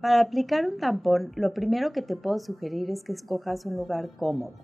Para aplicar un tampón, lo primero que te puedo sugerir es que escojas un lugar cómodo,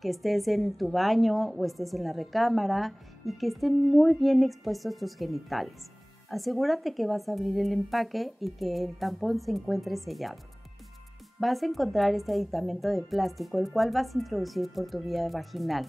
que estés en tu baño o estés en la recámara y que estén muy bien expuestos tus genitales. Asegúrate que vas a abrir el empaque y que el tampón se encuentre sellado. Vas a encontrar este aditamento de plástico el cual vas a introducir por tu vía vaginal.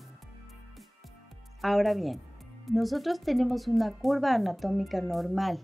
Ahora bien, nosotros tenemos una curva anatómica normal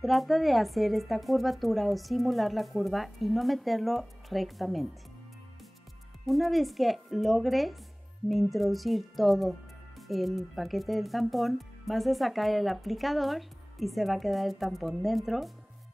Trata de hacer esta curvatura o simular la curva y no meterlo rectamente. Una vez que logres introducir todo el paquete del tampón, vas a sacar el aplicador y se va a quedar el tampón dentro,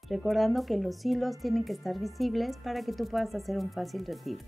recordando que los hilos tienen que estar visibles para que tú puedas hacer un fácil retiro.